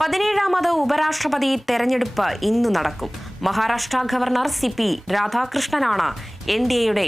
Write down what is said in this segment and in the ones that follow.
പതിനേഴാമത് ഉപരാഷ്ട്രപതി തെരഞ്ഞെടുപ്പ് ഇന്ന് നടക്കും. മഹാരാഷ്ട്ര ഗവർണർ സി പി രാധാകൃഷ്ണനാണ് എൻ ഡി എയുടെ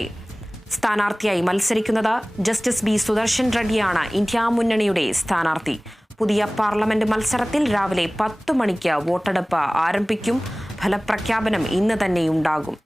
സ്ഥാനാർത്ഥിയായി മത്സരിക്കുന്നത്. ജസ്റ്റിസ് ബി സുദർശൻ റെഡ്ഡിയാണ് ഇന്ത്യ മുന്നണിയുടെ സ്ഥാനാർത്ഥി. പുതിയ പാർലമെന്റ് മത്സരത്തിൽ രാവിലെ പത്ത് മണിക്ക് വോട്ടെടുപ്പ് ആരംഭിക്കും. ഫലപ്രഖ്യാപനം ഇന്ന് തന്നെയുണ്ടാകും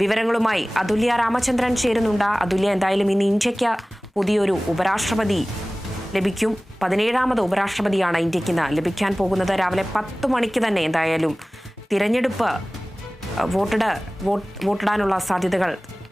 വിവരങ്ങളുമായി അതുല്യ രാമചന്ദ്രൻ ചേരുന്നുണ്ട്. അതുല്യ എന്തായാലും ഇന്ന് ഇന്ത്യയ്ക്ക് പുതിയൊരു ഉപരാഷ്ട്രപതി ലഭിക്കും. പതിനേഴാമത് ഉപരാഷ്ട്രപതിയാണ് ഇന്ത്യയ്ക്ക് ഇന്ന് ലഭിക്കാൻ പോകുന്നത്. രാവിലെ പത്ത് മണിക്ക് തന്നെ എന്തായാലും തിരഞ്ഞെടുപ്പ് വോട്ടിട വോട്ട് വോട്ടിടാനുള്ള സാധ്യതകൾ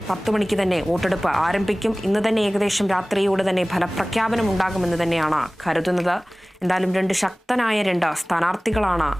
പത്ത് മണിക്ക് തന്നെ വോട്ടെടുപ്പ് ആരംഭിക്കും. ഇന്ന് തന്നെ ഏകദേശം രാത്രിയോടെ തന്നെ ഫലപ്രഖ്യാപനം ഉണ്ടാകുമെന്ന് തന്നെയാണ് കരുതുന്നത്. എന്തായാലും രണ്ട് ശക്തനായ രണ്ട് സ്ഥാനാർത്ഥികളാണ്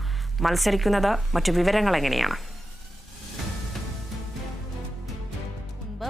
മത്സരിക്കുന്നത്. മറ്റു വിവരങ്ങൾ എങ്ങനെയാണ്?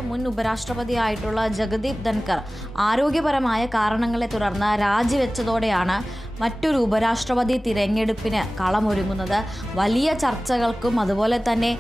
മുൻ ഉപരാഷ്ട്രപതിയായിട്ടുള്ള ജഗദീപ് ധൻകർ ആരോഗ്യപരമായ കാരണങ്ങളെ തുടർന്ന് രാജിവെച്ചതോടെയാണ് മറ്റൊരു ഉപരാഷ്ട്രപതി തിരഞ്ഞെടുപ്പിന് കളമൊരുങ്ങുന്നത്. വലിയ ചർച്ചകൾക്കും അതുപോലെ തന്നെ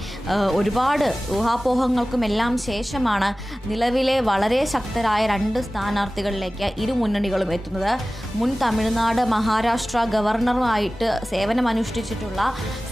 ഒരുപാട് ഊഹാപോഹങ്ങൾക്കും എല്ലാം ശേഷമാണ് നിലവിലെ വളരെ ശക്തരായ രണ്ട് സ്ഥാനാർത്ഥികളിലേക്ക് ഇരു മുന്നണികളും എത്തുന്നത്. മുൻ തമിഴ്നാട് മഹാരാഷ്ട്ര ഗവർണറുമായിട്ട് സേവനമനുഷ്ഠിച്ചിട്ടുള്ള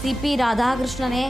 സി പി രാധാകൃഷ്ണനെ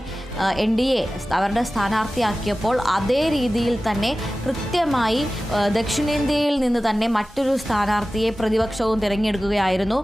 എൻ ഡി എ അവരുടെ സ്ഥാനാർത്ഥിയാക്കിയപ്പോൾ അതേ രീതിയിൽ തന്നെ കൃത്യമായി ദക്ഷിണേന്ത്യയിൽ നിന്ന് തന്നെ മറ്റൊരു സ്ഥാനാർത്ഥിയെ പ്രതിപക്ഷവും തിരഞ്ഞെടുക്കുകയായിരുന്നു.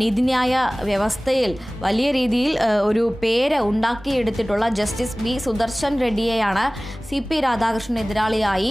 നീതിന്യായ വ്യവസ്ഥയിൽ വലിയ രീതിയിൽ ഒരു പേര് ഉണ്ടാക്കിയെടുത്തിട്ടുള്ള ജസ്റ്റിസ് ബി സുദർശൻ റെഡ്ഡിയെയാണ് സി പി രാധാകൃഷ്ണൻ എതിരാളിയായി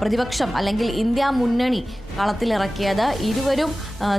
പ്രതിപക്ഷം അല്ലെങ്കിൽ ഇന്ത്യ മുന്നണി കളത്തിലിറക്കിയത്. ഇരുവരും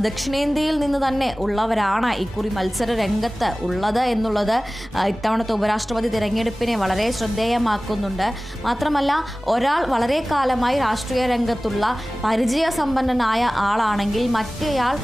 ദക്ഷിണേന്ത്യയിൽ നിന്ന് തന്നെ ഉള്ളവരാണ് ഇക്കുറി മത്സര രംഗത്ത് ഉള്ളത് എന്നുള്ളത് ഇത്തവണത്തെ ഉപരാഷ്ട്രപതി തിരഞ്ഞെടുപ്പിനെ വളരെ ശ്രദ്ധേയമാക്കുന്നുണ്ട്. മാത്രമല്ല ഒരാൾ വളരെ കാലമായി രാഷ്ട്രീയ രംഗത്തുള്ള പരിചയ സമ്പന്നനായ ആളാണെങ്കിൽ മറ്റേയാൾ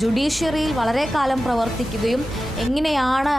ജുഡീഷ്യറിയിൽ വളരെ കാലം പ്രവർത്തിക്കുകയും എങ്ങനെയാണ്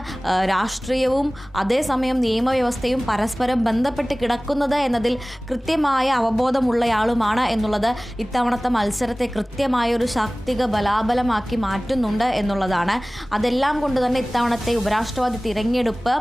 രാഷ്ട്രീയവും അതേസമയം നിയമവ്യവസ്ഥയും പരസ്പരം ബന്ധപ്പെട്ട് കിടക്കുന്നത് എന്നതിൽ കൃത്യമായ അവബോധമുള്ളയാളുമാണ് എന്നുള്ളത് ഇത്തവണത്തെ മത്സരത്തെ കൃത്യമായൊരു ശാക്തിക ബലാബലമാക്കി മാറ്റുന്നുണ്ട് എന്നുള്ളതാണ്. അതെല്ലാം കൊണ്ട് തന്നെ ഇത്തവണത്തെ ഉപരാഷ്ട്രവാദി തിരഞ്ഞെടുപ്പ്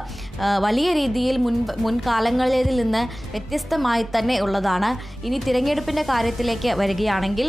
വലിയ രീതിയിൽ മുൻ മുൻകാലങ്ങളിൽ നിന്ന് വ്യത്യസ്തമായി തന്നെ ഉള്ളതാണ്. ഇനി തിരഞ്ഞെടുപ്പിന്റെ കാര്യത്തിലേക്ക് വരികയാണെങ്കിൽ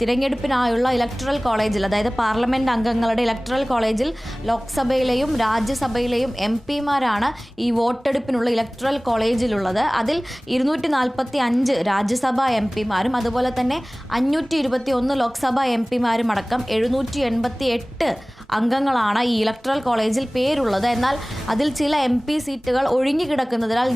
തിരഞ്ഞെടുപ്പിനായുള്ള തിരഞ്ഞെടുപ്പിനായുള്ള ഇലക്ട്രൽ കോളേജിൽ അതായത് പാർലമെന്റ് അംഗങ്ങളുടെ ഇലക്ട്രൽ കോളേജിൽ ലോക്സഭയിലെയും രാജ്യസഭയിലെയും എം പിമാരാണ് ഈ വോട്ടെടുപ്പിനുള്ള ഇലക്ട്രൽ കോളേജിലുള്ളത്. അതിൽ ഇരുന്നൂറ്റി നാൽപ്പത്തി അഞ്ച് രാജ്യസഭാ എം പിമാരും അതുപോലെ തന്നെ അഞ്ഞൂറ്റി ഇരുപത്തി ഒന്ന് ലോക്സഭാ എം പിമാരും അടക്കം എഴുന്നൂറ്റി എൺപത്തി എട്ട് അംഗങ്ങളാണ് ഈ ഇലക്ട്രൽ കോളേജിൽ പേരുള്ളത്. എന്നാൽ അതിൽ ചില എം പി സീറ്റുകൾ ഒഴിഞ്ഞുകിടക്കുന്നതിനാൽ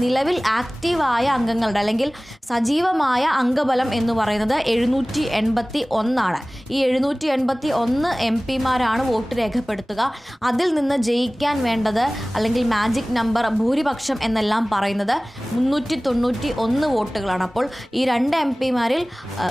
നിലവിൽ ആക്റ്റീവായ അംഗങ്ങളുടെ അല്ലെങ്കിൽ സജീവമായ അംഗബലം എന്ന് പറയുന്നത് എഴുന്നൂറ്റി എൺപത്തി ഒന്നാണ് ഈ എഴുന്നൂറ്റി എൺപത്തി ഒന്ന് എം പിമാരാണ് വോട്ട് രേഖപ്പെടുത്തുക. അതിൽ നിന്ന് ജയിക്കാൻ വേണ്ടത് അല്ലെങ്കിൽ മാജിക് നമ്പർ ഭൂരിപക്ഷം എന്നെല്ലാം പറയുന്നത് മുന്നൂറ്റി തൊണ്ണൂറ്റി ഒന്ന് വോട്ടുകളാണ്. അപ്പോൾ ഈ രണ്ട് എം പിമാരിൽ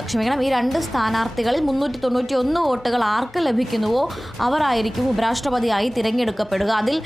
ക്ഷമിക്കണം ഈ രണ്ട് സ്ഥാനാർത്ഥികളിൽ മുന്നൂറ്റി തൊണ്ണൂറ്റി ഒന്ന് വോട്ടുകൾ ആർക്ക് ലഭിക്കുന്നുവോ? അവരായിരിക്കും ഉപരാഷ്ട്രപതിയായി തിരഞ്ഞെടുക്കപ്പെടുക. അതിൽ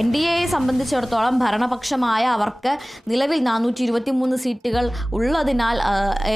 എൻ ഡി എയെ സംബന്ധിച്ചിടത്തോളം ഭരണപക്ഷമായ അവർക്ക് നിലവിൽ നാനൂറ്റി ഇരുപത്തി മൂന്ന് സീറ്റുകൾ ഉള്ളതിനാൽ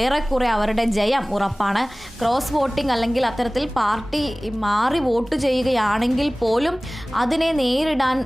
ഏറെക്കുറെ അവരുടെ ജയം ഉറപ്പാണ്. ക്രോസ് വോട്ടിംഗ് അല്ലെങ്കിൽ അത്തരത്തിൽ പാർട്ടി മാറി വോട്ട് ചെയ്യുകയാണെങ്കിൽ പോലും അതിനെ നേരിടാൻ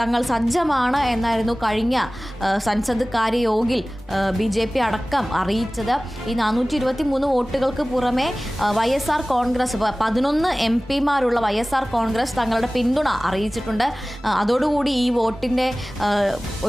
തങ്ങൾ സജ്ജമാണ് എന്നായിരുന്നു കഴിഞ്ഞ ആ, സൻസദ് കാര്യയോഗിൽ ബി ജെ പി അടക്കം അറിയിച്ചത്. ഈ നാനൂറ്റി ഇരുപത്തി മൂന്ന് വോട്ടുകൾക്ക് പുറമെ വൈ എസ് ആർ കോൺഗ്രസ് പതിനൊന്ന് എം പിമാരുള്ള വൈ എസ് ആർ കോൺഗ്രസ് തങ്ങളുടെ പിന്തുണ അറിയിച്ചിട്ടുണ്ട്. അതോടുകൂടി ഈ വോട്ടിന്റെ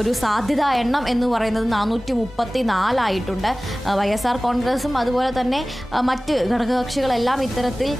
ഒരു സാധ്യത എണ്ണം എന്ന് പറയുന്നത് നാനൂറ്റി മുപ്പത്തി നാലായിട്ടുണ്ട് വൈ എസ് ആർ കോൺഗ്രസും അതുപോലെ തന്നെ മറ്റ് ഘടകകക്ഷികളെല്ലാം ഇത്തരത്തിൽ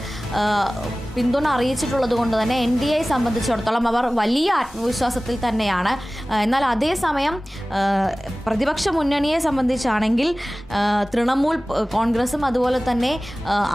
പിന്തുണ അറിയിച്ചിട്ടുള്ളത് കൊണ്ട് തന്നെ എൻ ഡി എ സംബന്ധിച്ചിടത്തോളം അവർ വലിയ ആത്മവിശ്വാസത്തിൽ തന്നെയാണ്. എന്നാൽ അതേസമയം പ്രതിപക്ഷ മുന്നണിയെ സംബന്ധിച്ചാണെങ്കിൽ തൃണമൂൽ കോൺഗ്രസും അതുപോലെ തന്നെ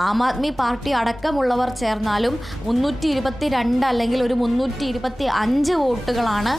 ആം ആദ്മി പാർട്ടി അടക്കമുള്ളവർ ചേർന്നാലും മുന്നൂറ്റി ഇരുപത്തി രണ്ട് അല്ലെങ്കിൽ ഒരു മുന്നൂറ്റി ഇരുപത്തി അഞ്ച് വോട്ടുകളാണ്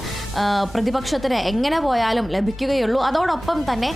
പ്രതിപക്ഷത്തിന് എങ്ങനെ പോയാലും ലഭിക്കുകയുള്ളൂ. അതോടൊപ്പം തന്നെ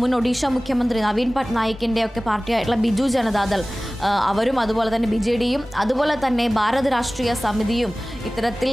മുൻ ഒഡീഷ മുഖ്യമന്ത്രി നവീൻ പട്നായിക്കിന്റെ ഒക്കെ പാർട്ടിയായിട്ടുള്ള ബിജു ജനതാദൾ അവരും അതുപോലെ തന്നെ ബി ജെ ഡിയും അതുപോലെ തന്നെ ഭാരത് രാഷ്ട്രീയ സമിതിയും ഇത്തരത്തിൽ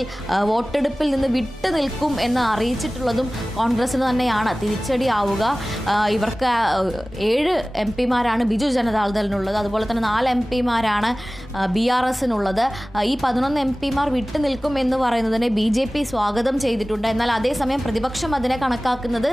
വോട്ടെടുപ്പിൽ നിന്ന് വിട്ടു വിട്ടു നിൽക്കും എന്ന് അറിയിച്ചിട്ടുള്ളതും കോൺഗ്രസിന് തന്നെയാണ്. തിരിച്ചടിയാവുക. ഇവർക്ക് ഏഴ് എം പിമാരാണ് ബിജു ജനതാദളിനുള്ളത്. അതുപോലെ തന്നെ നാല് എം പിമാരാണ് ബി ആർ എസിനുള്ളത്. ഈ പതിനൊന്ന് എം പിമാർ വിട്ടു നിൽക്കും എന്ന് പറയുന്നതിനെ ബി ജെ പി സ്വാഗതം ചെയ്തിട്ടുണ്ട്. എന്നാൽ അതേസമയം പ്രതിപക്ഷം അതിനെ കണക്കാക്കുന്നത്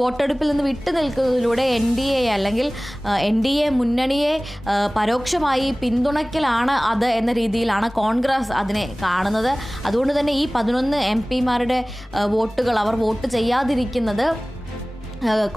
വോട്ടെടുപ്പിൽ നിന്ന് വിട്ടു നിൽക്കുന്നതിലൂടെ എൻ ഡി എ അല്ലെങ്കിൽ എൻ ഡി എ മുന്നണിയെ പരോക്ഷമായി പിന്തുണയ്ക്കലാണ് അത് എന്ന രീതിയിലാണ് കോൺഗ്രസ് അതിനെ കാണുന്നത്. അതുകൊണ്ട് തന്നെ ഈ പതിനൊന്ന് എം വോട്ടുകൾ അവർ വോട്ട് ചെയ്യാതിരിക്കുന്നത്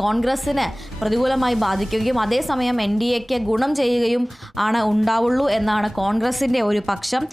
കോൺഗ്രസ്സിന് പ്രതികൂലമായി ബാധിക്കുകയും അതേസമയം എൻ ഡി എക്ക് ഗുണം ചെയ്യുകയും ആണ് ഉണ്ടാവുള്ളൂ എന്നാണ് കോൺഗ്രസിന്റെ ഒരു പക്ഷം.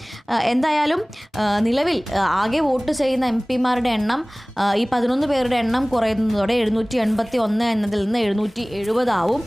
എന്തായാലും നിലവിൽ ആകെ വോട്ട് ചെയ്യുന്ന എം പിമാരുടെ എണ്ണം ഈ പതിനൊന്ന് പേരുടെ എണ്ണം കുറയുന്നതോടെ എഴുന്നൂറ്റി എൺപത്തി ഒന്ന് എന്നതിൽ നിന്ന് എഴുന്നൂറ്റി എഴുപതാവും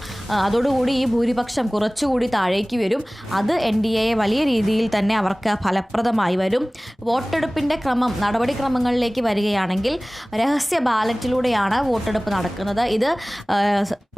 അതോടുകൂടി ഈ ഭൂരിപക്ഷം കുറച്ചുകൂടി താഴേക്ക് വരും. അത് എൻ ഡി എയെ വലിയ രീതിയിൽ തന്നെ അവർക്ക് ഫലപ്രദമായി വരും. വോട്ടെടുപ്പിന്റെ ക്രമം നടപടിക്രമങ്ങളിലേക്ക് വരികയാണെങ്കിൽ രഹസ്യ ബാലറ്റിലൂടെയാണ് വോട്ടെടുപ്പ് നടക്കുന്നത്. ഇത്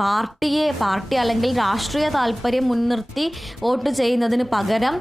പാർട്ടിയെ പാർട്ടി അല്ലെങ്കിൽ രാഷ്ട്രീയ താല്പര്യം മുൻനിർത്തി വോട്ട് ചെയ്യുന്നതിന് പകരം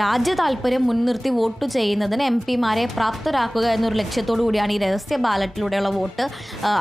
രാജ്യ താല്പര്യം മുൻനിർത്തി വോട്ട് ചെയ്യുന്നതിന് എം പിമാരെ പ്രാപ്തരാക്കുക എന്നൊരു ലക്ഷ്യത്തോടു കൂടിയാണ് ഈ രഹസ്യ ബാലറ്റിലൂടെയുള്ള വോട്ട്.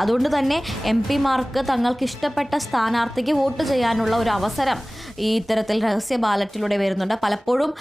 അതുകൊണ്ട് തന്നെ എം പിമാർക്ക് തങ്ങൾക്ക് ഇഷ്ടപ്പെട്ട സ്ഥാനാർത്ഥിക്ക് വോട്ട് ചെയ്യാനുള്ള ഒരു അവസരം ഈ ഇത്തരത്തിൽ രഹസ്യ ബാലറ്റിലൂടെ വരുന്നുണ്ട്. പലപ്പോഴും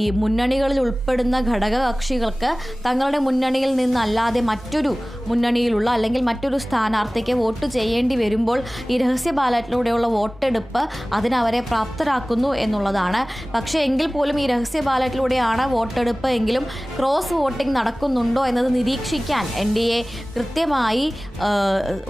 ഈ മുന്നണികളിൽ ഉൾപ്പെടുന്ന ഘടകകക്ഷികൾക്ക് തങ്ങളുടെ മുന്നണിയിൽ നിന്നല്ലാതെ മറ്റൊരു മുന്നണിയിലുള്ള അല്ലെങ്കിൽ മറ്റൊരു സ്ഥാനാർത്ഥിക്ക് വോട്ട് ചെയ്യേണ്ടി വരുമ്പോൾ ഈ രഹസ്യ ബാലറ്റിലൂടെയുള്ള വോട്ടെടുപ്പ് അതിനവരെ പ്രാപ്തരാക്കുന്നു എന്നുള്ളതാണ്. പക്ഷേ എങ്കിൽ പോലും ഈ രഹസ്യ ബാലറ്റിലൂടെയാണ് വോട്ടെടുപ്പ് എങ്കിലും ക്രോസ് വോട്ടിംഗ് നടക്കുന്നുണ്ടോ എന്നത് നിരീക്ഷിക്കാൻ എൻ ഡി എ കൃത്യമായി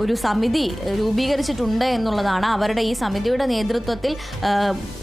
ഒരു സമിതി രൂപീകരിച്ചിട്ടുണ്ട് എന്നുള്ളതാണ് അവരുടെ ഈ സമിതിയുടെ നേതൃത്വത്തിൽ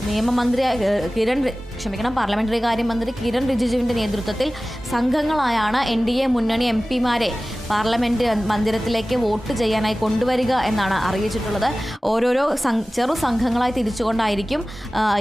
നിയമമന്ത്രി കിരൺ ക്ഷമിക്കണം പാർലമെന്ററി കാര്യമന്ത്രി കിരൺ റിജിജുവിന്റെ നേതൃത്വത്തിൽ സംഘങ്ങളായാണ് എൻ ഡി എ മുന്നണി എം പിമാരെ പാർലമെന്റ് മന്ദിരത്തിലേക്ക് വോട്ട് ചെയ്യാനായി കൊണ്ടുവരിക എന്നാണ് അറിയിച്ചിട്ടുള്ളത്. ഓരോരോ ചെറു സംഘങ്ങളായി തിരിച്ചുകൊണ്ടായിരിക്കും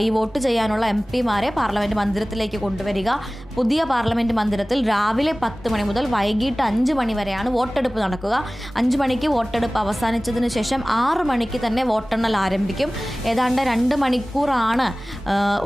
ഈ വോട്ട് ചെയ്യാനുള്ള എം പിമാരെ പാർലമെന്റ് മന്ദിരത്തിലേക്ക് കൊണ്ടുവരിക. പുതിയ പാർലമെന്റ് മന്ദിരത്തിൽ രാവിലെ പത്ത് മണി മുതൽ വൈകിട്ട് അഞ്ച് മണി വരെയാണ് വോട്ടെടുപ്പ് നടക്കുക. അഞ്ച് മണിക്ക് വോട്ടെടുപ്പ് അവസാനിച്ചതിന് ശേഷം ആറ് മണിക്ക് തന്നെ വോട്ടെണ്ണൽ ആരംഭിക്കും. ഏതാണ്ട് രണ്ട് മണിക്കൂറാണ്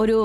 ഒരു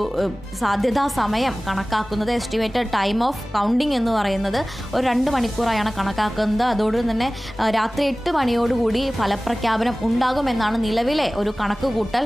സാധ്യതാ സമയം കണക്കാക്കുന്നത്. എസ്റ്റിമേറ്റഡ് ടൈം ഓഫ് കൗണ്ടിങ് എന്ന് പറയുന്നത് ഒരു രണ്ട് മണിക്കൂറായാണ് കണക്കാക്കുന്നത്. അതോട് തന്നെ ആ, രാത്രി എട്ട് മണിയോടുകൂടി ഫലപ്രഖ്യാപനം ഉണ്ടാകുമെന്നാണ് നിലവിലെ ഒരു കണക്ക് കൂട്ടൽ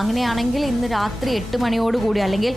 അങ്ങനെയാണെങ്കിൽ ഇന്ന് രാത്രി എട്ട് മണിയോടുകൂടി അല്ലെങ്കിൽ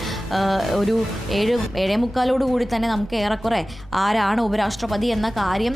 ഒരു ഏഴ് ഏഴേ മുക്കാലോടുകൂടി തന്നെ നമുക്ക് ഏറെക്കുറെ ആരാണ് ഉപരാഷ്ട്രപതി എന്ന കാര്യം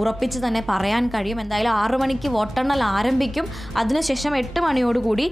ഉറപ്പിച്ച് തന്നെ പറയാൻ കഴിയും. എന്തായാലും ആറു മണിക്ക് വോട്ടെണ്ണൽ ആരംഭിക്കും. അതിനുശേഷം എട്ട് മണിയോടുകൂടി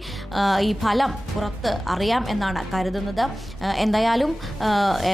ഈ ഫലം പുറത്ത് അറിയാം എന്നാണ് കരുതുന്നത്. എന്തായാലും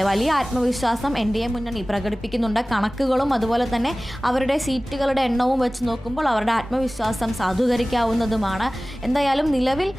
വലിയ ആത്മവിശ്വാസം എൻ ഡി എ മുന്നണി പ്രകടിപ്പിക്കുന്നുണ്ട്. കണക്കുകളും അതുപോലെ തന്നെ അവരുടെ സീറ്റുകളുടെ എണ്ണവും വെച്ച് നോക്കുമ്പോൾ അവരുടെ ആത്മവിശ്വാസം സാധൂകരിക്കാവുന്നതുമാണ്. എന്തായാലും നിലവിൽ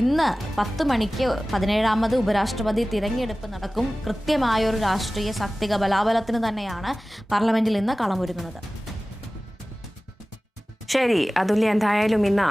ഇന്ന് പത്ത് മണിക്ക് പതിനേഴാമത് ഉപരാഷ്ട്രപതി തിരഞ്ഞെടുപ്പ് നടക്കും. കൃത്യമായൊരു രാഷ്ട്രീയ ശക്തിക ബലാബലത്തിന് തന്നെയാണ് പാർലമെന്റിൽ ഇന്ന് കളമൊരുങ്ങുന്നത്. ശരി അതുല്യ എന്തായാലും ഇന്ന്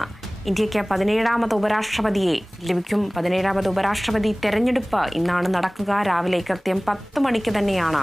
ഇന്ത്യയ്ക്ക് പതിനേഴാമത് ഉപരാഷ്ട്രപതിയെ ലഭിക്കും. പതിനേഴാമത് ഉപരാഷ്ട്രപതി തെരഞ്ഞെടുപ്പ് ഇന്നാണ് നടക്കുക. രാവിലെ കൃത്യം പത്ത് മണിക്ക് തന്നെയാണ്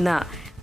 ഇന്ന്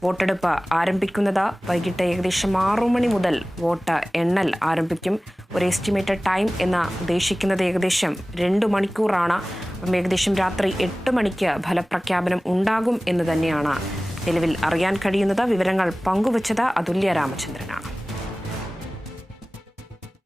വോട്ടെടുപ്പ് ആരംഭിക്കുന്നത് വൈകിട്ട് ഏകദേശം ആറു മണി മുതൽ വോട്ട് എണ്ണൽ ആരംഭിക്കും. ഒരു എസ്റ്റിമേറ്റഡ് ടൈം എന്ന് ഉദ്ദേശിക്കുന്നത് ഏകദേശം രണ്ട് മണിക്കൂറാണ്. അപ്പം ഏകദേശം രാത്രി എട്ട് മണിക്ക് ഫലപ്രഖ്യാപനം ഉണ്ടാകും എന്ന് തന്നെയാണ് നിലവിൽ അറിയാൻ കഴിയുന്നത്. വിവരങ്ങൾ പങ്കുവച്ചത് അതുല്യ രാമചന്ദ്രനാണ്.